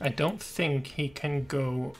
I don't think he can go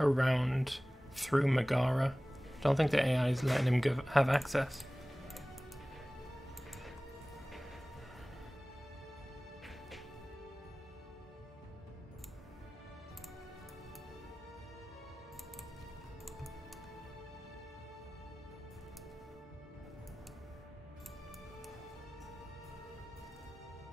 around through Megara. I don't think the AI is letting him give, have access.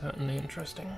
Certainly interesting.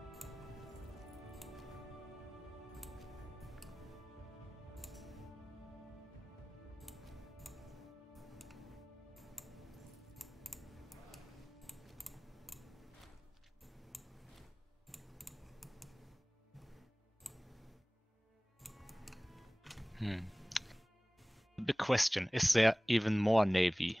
The big question, is there even more navy?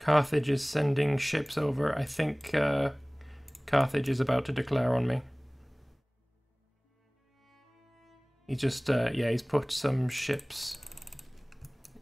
Carthage is sending ships over. I think uh, Carthage is about to declare on me. He just, uh, yeah, he's put some ships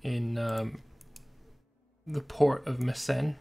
in um, the port of Messene.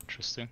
Interesting.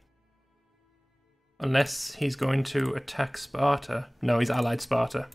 Unless he's going to attack Sparta. No, he's allied Sparta.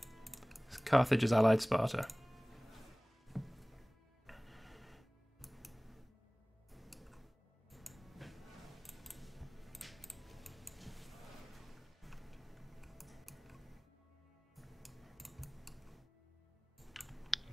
Carthage is allied Sparta.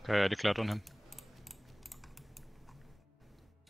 Okay, I declared on him.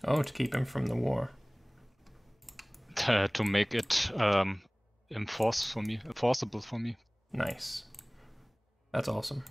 Oh, to keep him from the war. Uh, to make it um, enforce for me, enforceable for me. Nice. That's awesome.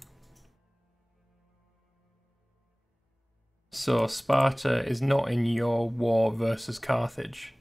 So Sparta is not in your war versus Carthage.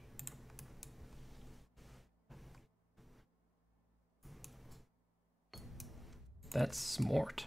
That's smart.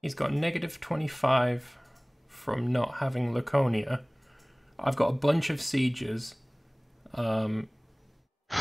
He's got negative 25 from not having Laconia. I've got a bunch of sieges. Um,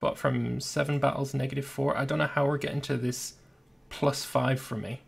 but from seven battles, negative four. I don't know how we're getting to this plus five for me.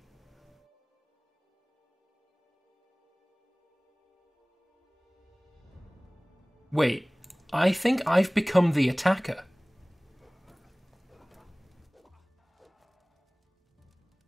Wait, I think I've become the attacker.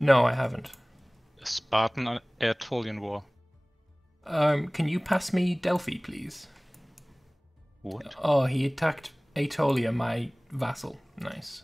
No, I haven't. Spartan Aetolian War. Um, can you pass me Delphi, please? What? Oh, he attacked Aetolia, my vassal. Nice.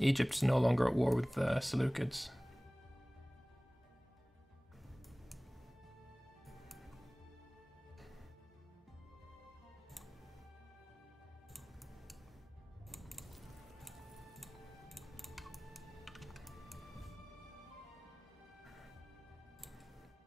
Egypt's no longer at war with the Seleucids.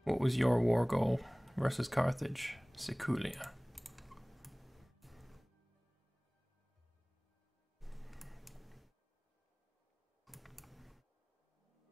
What was your war goal versus Carthage? Siculia.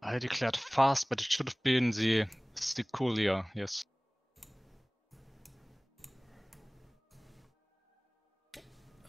I declared fast, but it should have been the Sticulia, yes.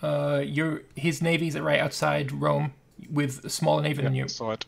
Uh, your his navy's right outside Rome with a smaller navy than Yeah, you. saw it.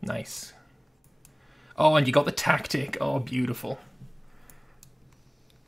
Nice. Oh, and you got the tactic. Oh, beautiful.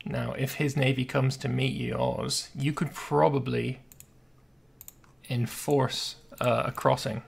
Now, if his navy comes to meet yours, you could probably enforce uh, a crossing.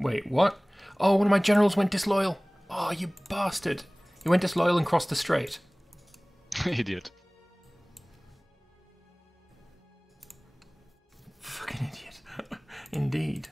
Wait, what? Oh, one of my generals went disloyal. Oh, you bastard. He went disloyal and crossed the strait. Idiot. Indeed.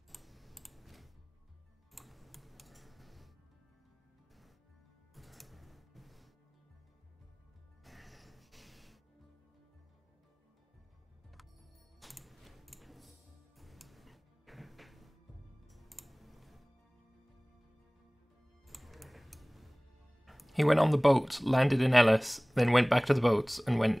He went on the boat, landed in Elis, then went back to the boats and went.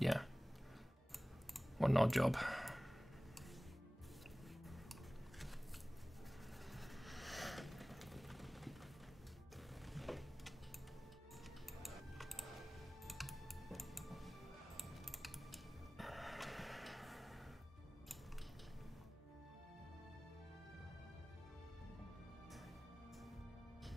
Yeah. What an odd job.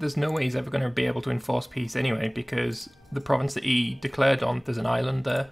There's no way he's ever going to be able to enforce peace anyway because the province that he declared on, there's an island there.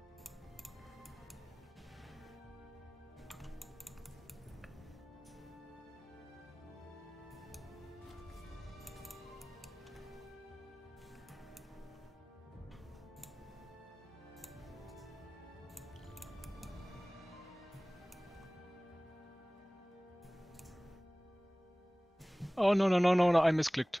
Oh no no no no no! I misclicked.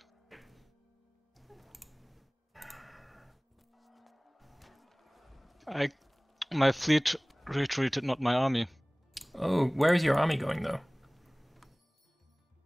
I, my fleet retreated, not my army. Oh, where is your army going though?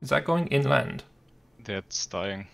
Is that going inland? That's dying.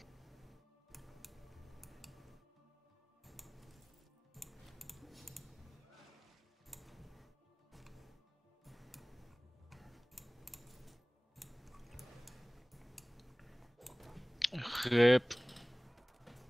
Rip.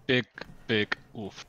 Big, big oof.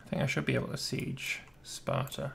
I think I should be able to siege Sparta.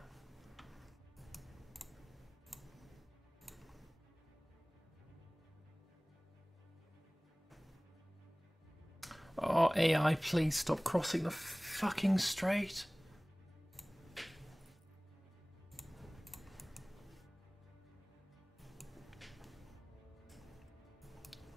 Oh, AI, please stop crossing the fucking strait.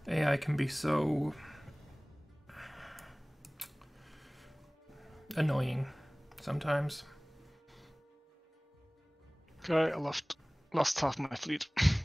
AI can be so annoying sometimes. Okay, I lost lost half my fleet.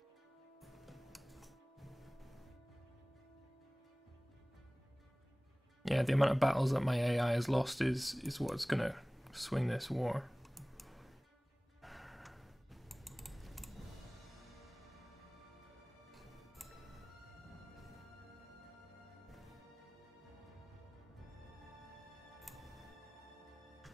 Yeah, the amount of battles that my AI has lost is is what's gonna swing this war.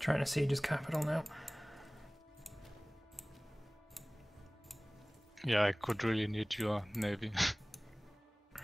Trying to siege his capital now. Yeah, I could really need your navy.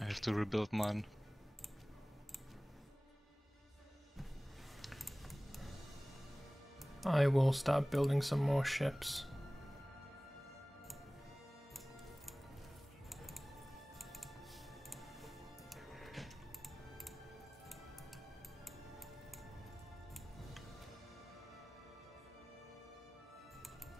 I have to rebuild mine. I will start building some more ships.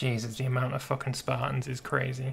Jesus, the amount of fucking Spartans is crazy.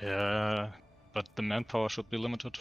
Yeah, but the manpower should be limited.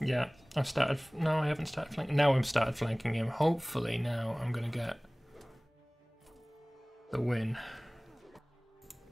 Yeah, I've started. No, I haven't started flanking. Now I've started flanking him. Hopefully, now I'm gonna get the win.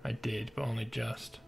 I did, but only just.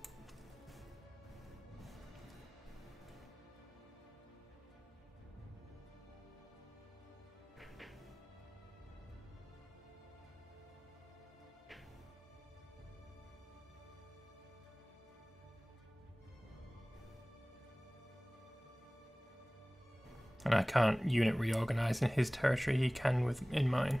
And I can't unit reorganize in his territory, he can with in mine.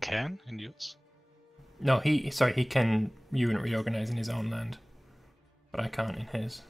Can in yours? No, he sorry, he can unit reorganize in his own land. But I can't in his.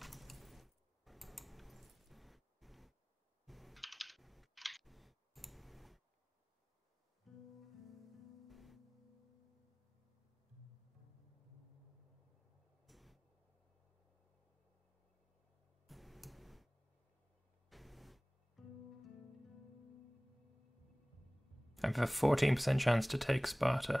I have a 14% chance to take Sparta.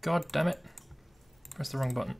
God damn it. Press the wrong button.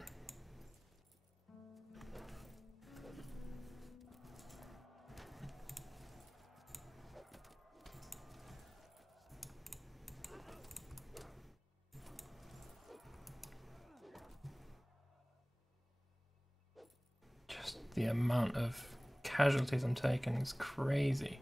The amount of casualties I'm taking is crazy.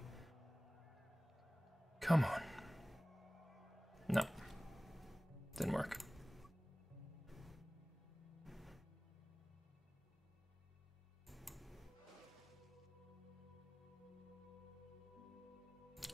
Come on. No. Didn't work.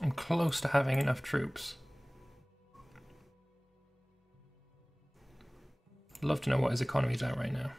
I'm close to having enough troops. Love to know what his economy's at right now.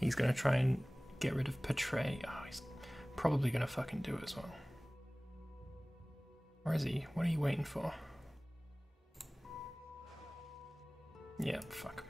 He's gonna try and get rid of Patrai. Oh, he's probably gonna fucking do it as well. Where is he? What are you waiting for? Yeah, fuck.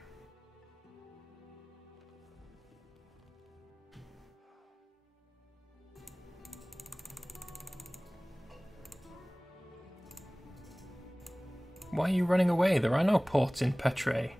Why are you running away? There are no ports in Patrai.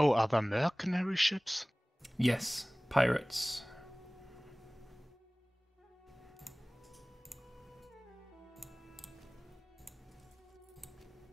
Oh, are there mercenary ships? Yes, pirates.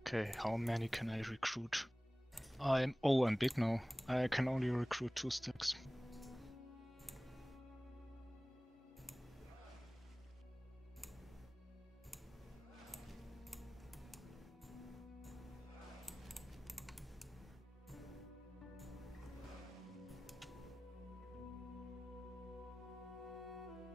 Okay, how many can I recruit? I'm oh I'm big now. I can only recruit two stacks.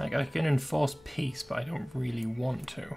Like, I can enforce peace, but I don't really want to.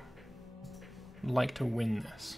I'd like to win this.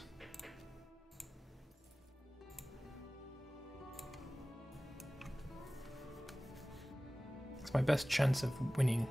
It's my best chance of winning.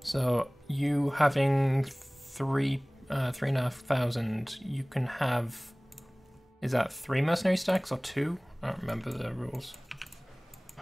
So, you having three, uh, three and a half thousand, you can have. Is that three mercenary stacks or two? I don't remember the rules.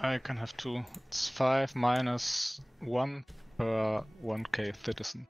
I can have two. It's five minus one per one K citizen.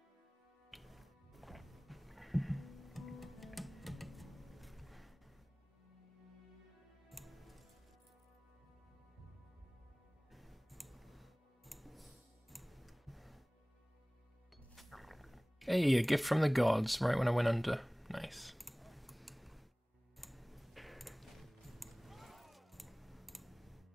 Hey, a gift from the gods right when I went under. Nice.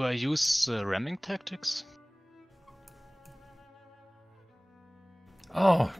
Do I use uh, ramming tactics? Oh.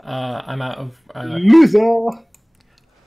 Uh, I'm out of. Uh, Loser!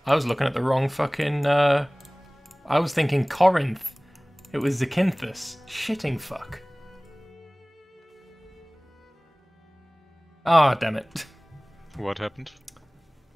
I was looking at the wrong fucking. Uh, I was thinking Corinth. It was Zakynthos. Shitting fuck. Ah, damn it. What happened?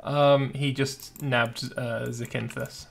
Um, he just nabbed uh, Zakynthos.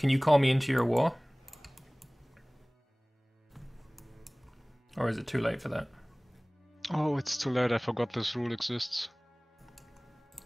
Can you call me into your war? Or is it too late for that? Oh, it's too late. I forgot this rule exists.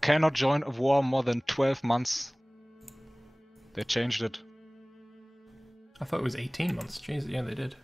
Cannot join a war more than 12 months. They changed it. I thought it was 18 months. Jeez, yeah, they did.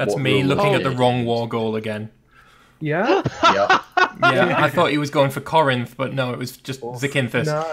That's What me rule? looking at the Oh. wrong war goal again. Yeah? yeah. Yeah, I thought he was going for Corinth, but no, it was just oh, Zakynthos. No.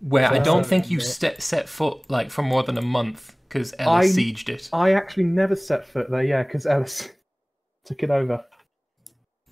Where I don't think you ste- set foot like for more than a month because Elis I- sieged it. I actually never set foot there, yeah, because Elis took it over.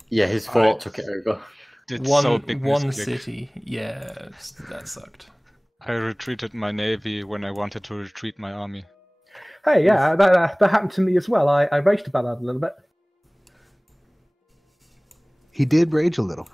Yeah, his fort took it over. Did One so big one misclick. city, yeah, that sucked. I retreated my navy when I wanted to retreat my army. Hey, yeah, that, that, that happened to me as well. I, I raged about that a little bit. He did rage a little.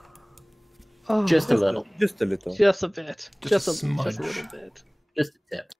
Oh, Just a little. Just a little. just a bit. Just Just, a a, just a little bit. Just a tip.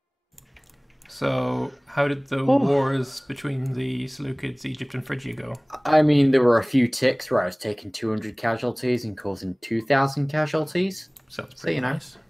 So, how did the Oh. wars between the Seleucids, Egypt, and Phrygia go? I mean, there were a few ticks where I was taking 200 casualties and causing 2,000 casualties. So, that's So, pretty nice. know.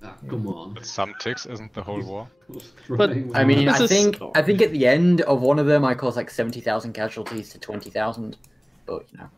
Nice. Ah, come on. But some ticks isn't the whole war. But- I mean, I is- think I think at the end of one of them, I caused like 70,000 casualties to 20,000. But, you know.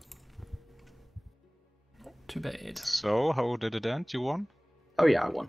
Too bad. So, how did it end? You won? Oh, yeah, I won.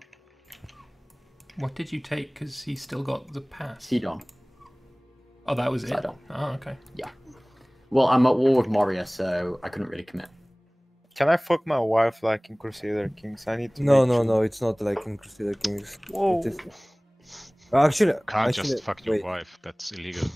What did you take? Because he still got the pass. Sidon. Oh, that was it. Sidon. Oh, okay. Yeah. Well, I'm at war with Maurya, so I couldn't really commit. Can I fuck my wife like in Crusader Kings? I need to. No, no, sure. no. It's not like in Crusader Kings. Whoa. It is... Actually, Can't actually, just fuck your wait, wife. That's illegal.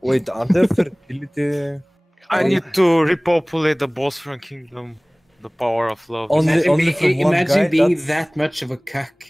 Wait, aren't there fertility? I need to repopulate the Bosphorus Kingdom. The power of love. Only- Imagine, only be- from one imagine guy, being that's- that much of a cuck.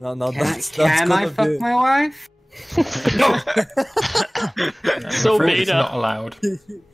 No, no, Can, I, that's, that's can I fuck be... my wife? I'm So afraid it's not allowed.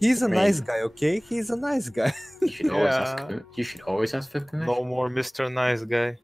He's a I nice guy, okay? He's a nice guy. You should always ask. Yeah. commi- You should always ask for permission. No more Mr. Nice Guy.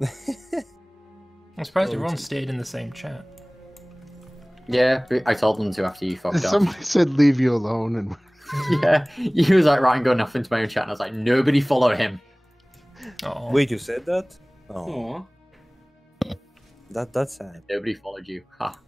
I'm surprised Oh, everyone stayed in the same chat. Yeah, I told them to after you fucked off. Somebody said leave you alone, and yeah, he was like, Ryan, go enough into my own chat, and I was like, nobody follow him. Oh, Wait, you said that? Oh, Aw. That that's sad. Nobody followed you. Ha.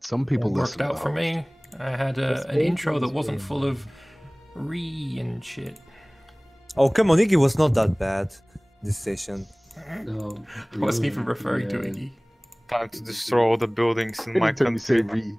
some people it worked listen. out for me. I had uh, a, an intro that wasn't yeah. full of re and shit. Oh, come on, Iggy was not that bad this session. No. I wasn't even no, referring to yeah. Iggy. Time to destroy all the buildings in my Anytime you say country.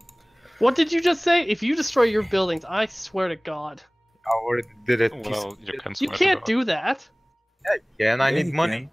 What did you just say? If you destroy your buildings, I swear to God, I already did it. Well, you you can't do that. Yeah, and I Yeah, need you money.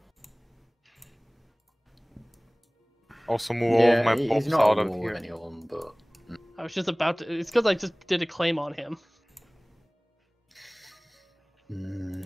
Also move yeah, all my he- pops he's not out at of here. any of them, but I was just about to. It's because I just did a claim on him. Hmm.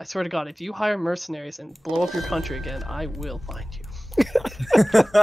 I swear to God, if you hire mercenaries and blow up your country again, I will find you.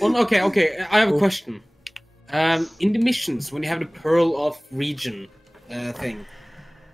Well, okay, okay. I have a question. Um, in the missions, when you have the Pearl of Region uh, thing,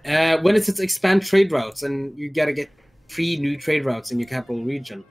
uh, when it says expand trade routes and you gotta get three new trade routes in your capital region,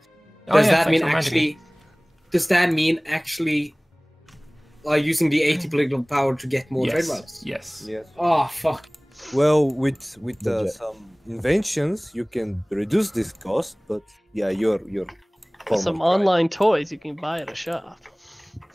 Oh, does yeah, that mean for me. actually? Does that mean actually, like using the 80 political power to get more yes. trade routes? Yes. Yes. Oh fuck! Well, with with uh, some inventions, you can reduce this cost, but yeah, your your. With some former online toys you can buy at a shop.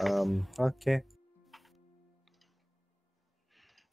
Um. Okay.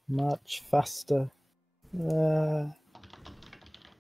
Much faster. Uh,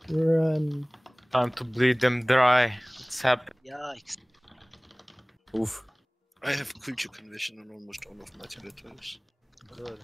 run. Time to bleed them dry. It's happening. Yikes. Oof. I have culture conversion on almost all of my territories. Good.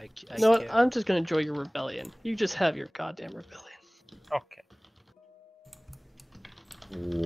I, c- I You know what? care. I'm just gonna enjoy your rebellion. You just have your goddamn rebellion. Okay.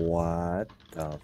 What the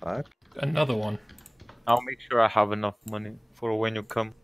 fuck? Another one. I'll make sure I have enough money for when you come.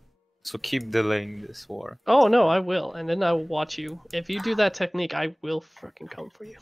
So keep delaying this war. Oh no, I will, and then I will watch you. If you do that technique, I will freaking come for you.